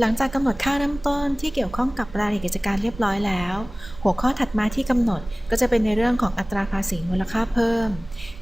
หลังจากกำหนดค่าเริ่มต้นที่เกี่ยวข้องกับรายละเอียดกิจการเรียบร้อยแล้ว หัวข้อถัดมาที่กำหนดก็จะเป็นในเรื่องของอัตราภาษีมูลค่าเพิ่ม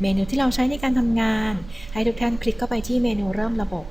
เมนูที่เราใช้ในการทำงาน ให้ทุกท่านคลิกเข้าไปที่เมนูเริ่มระบบ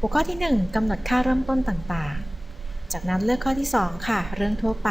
หัวข้อที่ 1กำหนดค่าเริ่มต้นต่างๆ จากนั้นเลือกข้อที่ 2 ค่ะ เรื่องทั่วไป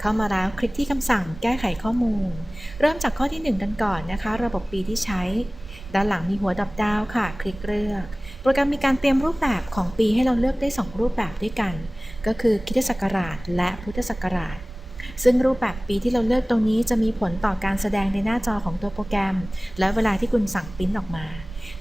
เข้ามาแล้วคลิกที่คำสั่งแก้ไขข้อมูล เริ่มจากข้อที่ 1 กันก่อนนะคะ ระบบปีที่ใช้ ด้านหลังมีหัวดับดาวค่ะ คลิกเลือก โปรแกรมมีการเตรียมรูปแบบของปีให้เราเลือกได้ 2 รูปแบบด้วยกัน ก็คือคริสตศักราช และพุทธศักราชซึ่งรูปแบบปีที่เราเลือกตรงนี้จะมีผลต่อการแสดงในหน้าจอของตัวโปรแกรม และเวลาที่คุณสั่งปริ้นออกมา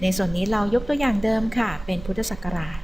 ในส่วนนี้เรายกตัวอย่างเดิมค่ะ เป็นพุทธศักราช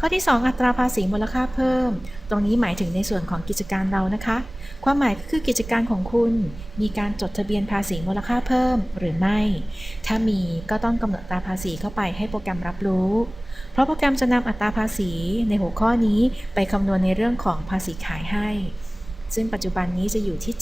ข้อที่ 2 อัตราภาษีมูลค่าเพิ่ม ตรงนี้หมายถึงในส่วนของกิจการเรานะคะ ความหมายก็คือกิจการของคุณ มีการจดทะเบียนภาษีมูลค่าเพิ่มหรือไม่ ถ้ามีก็ต้องกำหนดอัตราภาษีเข้าไปให้โปรแกรมรับรู้ เพราะโปรแกรมจะนำอัตราภาษีในหัวข้อนี้ไปคำนวณในเรื่องของภาษีขายให้ซึ่งปัจจุบันนี้จะอยู่ที่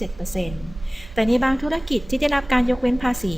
7%แต่ในบางธุรกิจที่ได้รับการยกเว้นภาษี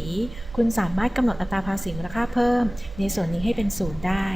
คุณสามารถกำหนดอัตราภาษีมูลค่าเพิ่ม ในส่วนนี้ให้เป็นศูนย์ได้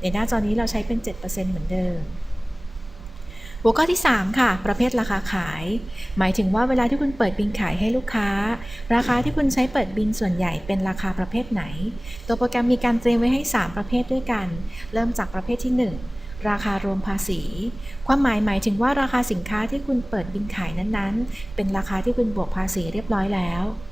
ในหน้าจอนี้เราใช้เป็น 7%เหมือนเดิม หัวข้อที่ 3 ค่ะ ประเภทราคาขาย หมายถึงว่าเวลาที่คุณเปิดบินขายให้ลูกค้า ราคาที่คุณใช้เปิดบินส่วนใหญ่เป็นราคาประเภทไหน ตัวโปรแกรมมีการเตรียมไว้ให้ 3 ประเภทด้วยกัน เริ่มจากประเภทที่ 1ราคารวมภาษี ความหมายหมายถึงว่าราคาสินค้าที่คุณเปิดบินขายนั้นๆ เป็นราคาที่คุณบวกภาษีเรียบร้อยแล้ว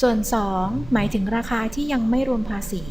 ส่วน 2 หมายถึงราคาที่ยังไม่รวมภาษี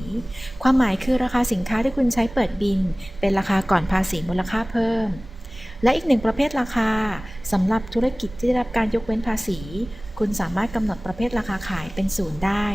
ความหมายคือราคาสินค้าที่คุณใช้เปิดบิน เป็นราคาก่อนภาษีมูลค่าเพิ่ม และอีกหนึ่งประเภทราคาสำหรับธุรกิจที่ได้รับการยกเว้นภาษี คุณสามารถกำหนดประเภทราคาขายเป็นศูนย์ได้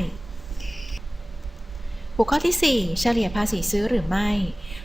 หัวข้อที่ 4 เฉลี่ยภาษีซื้อหรือไม่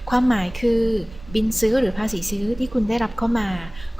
ความหมายคือ บินซื้อหรือภาษีซื้อที่คุณได้รับเข้ามา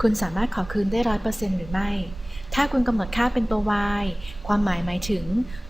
คุณสามารถขอคืนได้ร้อยเปอร์เซ็นต์หรือไม่ ถ้าคุณกำหนดค่าเป็นตัว y ความหมายหมายถึง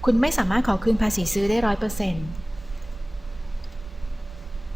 คุณไม่สามารถขอคืนภาษีซื้อได้ร้อยเปอร์เซ็นต์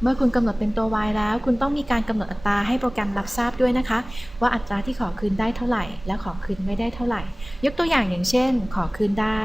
เมื่อคุณกำหนดเป็นตัว y แล้ว คุณต้องมีการกำหนดอัตราให้โปรแกรมรับทราบด้วยนะคะ ว่าอัตราที่ขอคืนได้เท่าไหร่ และขอคืนไม่ได้เท่าไหร่ ยกตัวอย่างอย่างเช่น ขอคืนได้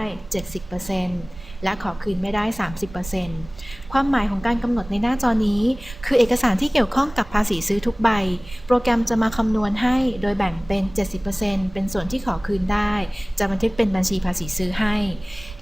70%และขอคืนไม่ได้ 30%ความหมายของการกำหนดในหน้าจอนี้ คือเอกสารที่เกี่ยวข้องกับภาษีซื้อทุกใบ โปรแกรมจะมาคำนวณให้โดยแบ่งเป็น 70%เป็นส่วนที่ขอคืนได้ จะบันทึกเป็นบัญชีภาษีซื้อให้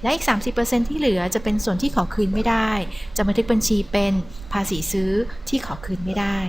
และอีก 30%ที่เหลือจะเป็นส่วนที่ขอคืนไม่ได้ จะบันทึกบัญชีเป็นภาษีซื้อที่ขอคืนไม่ได้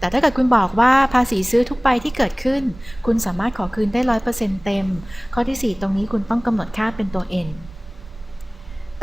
แต่ถ้าเกิดคุณบอกว่าภาษีซื้อทุกใบที่เกิดขึ้น คุณสามารถขอคืนได้100%เต็ม ข้อที่ 4 ตรงนี้คุณต้องกำหนดค่าเป็นตัว n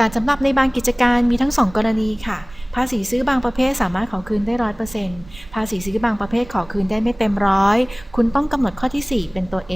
แต่สำหรับในบางกิจการมีทั้ง 2 กรณีค่ะ ภาษีซื้อบางประเภทสามารถขอคืนได้ร้อยเปอร์เซ็นต์ภาษีซื้อบางประเภทขอคืนได้ไม่เต็มร้อยคุณต้องกำหนดข้อที่ 4 เป็นตัว A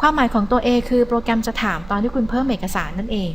ความหมายของตัว A คือโปรแกรมจะถามตอนที่คุณเพิ่มเอกสารนั่นเอง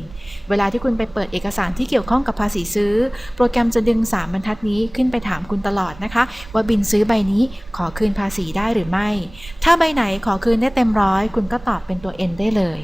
เวลาที่คุณไปเปิดเอกสารที่เกี่ยวข้องกับภาษีซื้อ โปรแกรมจะดึง 3 บรรทัดนี้ขึ้นไปถามคุณตลอดนะคะ ว่าบินซื้อใบนี้ขอคืนภาษีได้หรือไม่ ถ้าใบไหนขอคืนได้เต็มร้อยคุณก็ตอบเป็นตัว N ได้เลย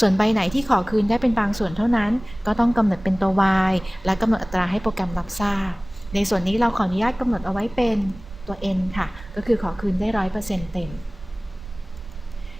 ส่วนใบไหนที่ขอคืนได้เป็นบางส่วนเท่านั้น ก็ต้องกำหนดเป็นตัว y และกำหนดอัตราให้โปรแกรมรับทราบ ในส่วนนี้เราขออนุญาตกำหนดเอาไว้เป็นตัว n ค่ะ ก็คือขอคืนได้ร้อยเปอร์เซ็นต์เต็ม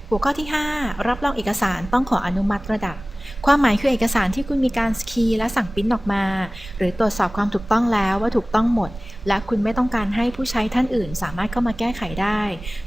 หัวข้อที่ 5 รับรองเอกสารต้องขออนุมัติระดับความหมายคือเอกสารที่คุณมีการสคีและสั่งปริ้นออกมา หรือตรวจสอบความถูกต้องแล้วว่าถูกต้องหมด และคุณไม่ต้องการให้ผู้ใช้ท่านอื่น สามารถเข้ามาแก้ไขได้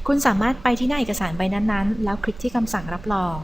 คุณสามารถไปที่หน้าเอกสารใบนั้นๆ แล้วคลิกที่คำสั่งรับรอง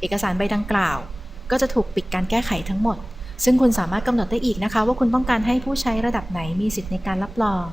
เอกสารใบดังกล่าว ก็จะถูกปิดการแก้ไขทั้งหมด ซึ่งคุณสามารถกำหนดได้อีกนะคะ ว่าคุณต้องการให้ผู้ใช้ระดับไหนมีสิทธิ์ในการรับรอง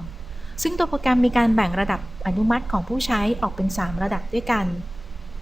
ซึ่งตัวโปรแกรมมีการแบ่งระดับอนุมัติของผู้ใช้ออกเป็น 3 ระดับด้วยกัน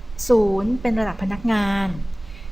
0 เป็นระดับพนักงาน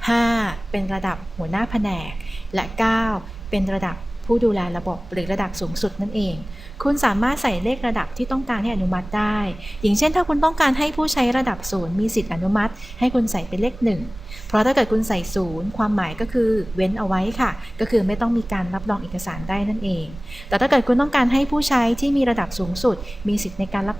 5 เป็นระดับหัวหน้าแผนก และ 9 เป็นระดับ ผู้ดูแลระบบหรือระดับสูงสุดนั่นเอง คุณสามารถใส่เลขระดับที่ต้องการให้อนุมัติได้ อย่างเช่น ถ้าคุณต้องการให้ผู้ใช้ระดับศูนย์มีสิทธิ์อนุมัติ ให้คุณใส่เป็นเลข 1 เพราะถ้าเกิดคุณใส่ศูนย์ความหมายก็คือเว้นเอาไว้ค่ะ ก็คือไม่ต้องมีการรับรองเอกสารได้นั่นเอง แต่ถ้าเกิดคุณต้องการให้ผู้ใช้ที่มีระดับสูงสุด มีสิทธิ์ในการรับ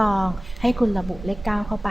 รอง ให้คุณระบุเลข 9 เข้าไป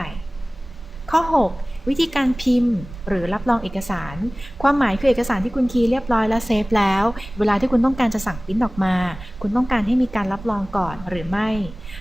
ข้อ 6 วิธีการพิมพ์หรือรับรองเอกสาร ความหมายคือเอกสารที่คุณคีย์เรียบร้อยและเซฟแล้ว เวลาที่คุณต้องการจะสั่งพิมพ์ออกมา คุณต้องการให้มีการรับรองก่อนหรือไม่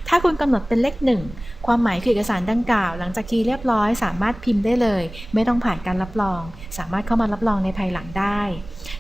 ถ้าคุณกำหนดเป็นเลขหนึ่งความหมายคือเอกสารดังกล่าว หลังจากคีย์เรียบร้อย สามารถพิมพ์ได้เลย ไม่ต้องผ่านการรับรอง สามารถเข้ามารับรองในภายหลังได้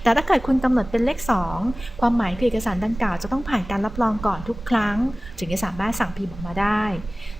แต่ถ้าเกิดคุณกำหนดเป็นเลข 2 ความหมายคือเอกสารดังกล่าวจะต้องผ่านการรับรองก่อนทุกครั้ง ถึงจะสามารถสั่งพิมพ์ออกมาได้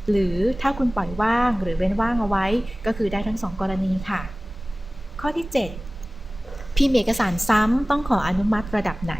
หรือถ้าคุณปล่อยว่างหรือเว้นว่างเอาไว้ ก็คือได้ทั้ง 2 กรณีค่ะ ข้อที่ 7พิมพ์เอกสารซ้ำต้องขออนุมัติระดับไหน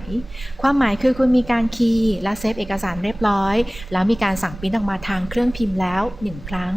ความหมายคือคุณมีการคีย์และเซฟเอกสารเรียบร้อย แล้วมีการสั่งปริ้นออกมาทางเครื่องพิมพ์แล้ว 1 ครั้ง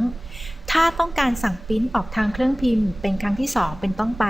ถ้าต้องการสั่งปริ้นออกทางเครื่องพิมพ์ เป็นครั้งที่ 2 เป็นต้องไป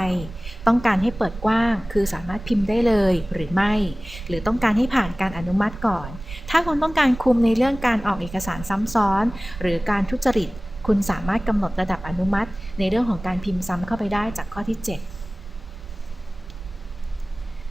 ต้องการให้เปิดกว้าง คือสามารถพิมพ์ได้เลยหรือไม่ หรือต้องการให้ผ่านการอนุมัติก่อน ถ้าคุณต้องการคุมในเรื่องการออกเอกสารซ้ำซ้อน หรือการทุจริต คุณสามารถกำหนดระดับอนุมัติ ในเรื่องของการพิมพ์ซ้ำเข้าไปได้จากข้อที่ 7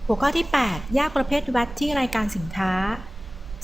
หัวข้อที่ 8 แยกประเภทแวตที่รายการสินค้า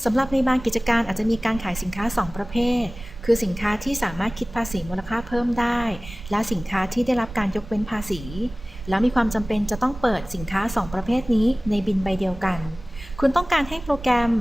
สำหรับในบางกิจการอาจจะมีการขายสินค้า 2 ประเภท คือสินค้าที่สามารถคิดภาษีมูลค่าเพิ่มได้ และสินค้าที่ได้รับการยกเว้นภาษี แล้วมีความจำเป็นจะต้องเปิดสินค้า 2 ประเภทนี้ในบินใบเดียวกัน คุณต้องการให้โปรแกรม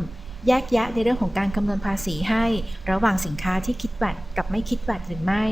แยกแยะในเรื่องของการคำนวณภาษีให้ ระหว่างสินค้าที่คิดแวตกับไม่คิดแวตหรือไม่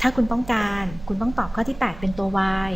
ถ้าคุณต้องการ คุณต้องตอบข้อที่ 8 เป็นตัว y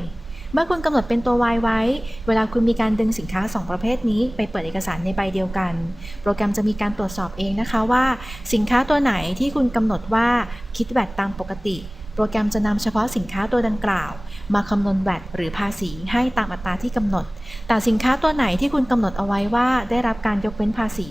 เมื่อคุณกำหนดเป็นตัว y ไว้ เวลาคุณมีการดึงสินค้า 2 ประเภทนี้ ไปเปิดเอกสารในใบเดียวกัน โปรแกรมจะมีการตรวจสอบเองนะคะว่า สินค้าตัวไหนที่คุณกำหนดว่าคิดแวตตามปกติ โปรแกรมจะนำเฉพาะสินค้าตัวดังกล่าว มาคำนวณแวตหรือภาษีให้ตามอัตราที่กำหนด แต่สินค้าตัวไหนที่คุณกำหนดเอาไว้ว่า ได้รับการยกเว้นภาษี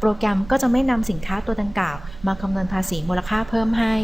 โปรแกรมก็จะไม่นำสินค้าตัวดังกล่าว มาคำนวณภาษีมูลค่าเพิ่มให้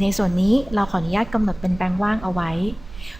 ในส่วนนี้เราขออนุญาตกำหนดเป็นแปลงว่างเอาไว้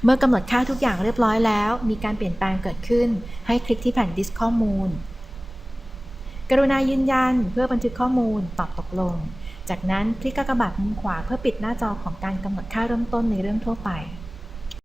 เมื่อกำหนดค่าทุกอย่างเรียบร้อยแล้ว มีการเปลี่ยนแปลงเกิดขึ้น ให้คลิกที่แผ่นดิสข้อมูล กรุณายืนยันเพื่อบันทึกข้อมูลตอบตกลง จากนั้นคลิกกระบาดมุมขวาเพื่อปิดหน้าจอของการกำหนดค่าเริ่มต้นในเรื่องทั่วไป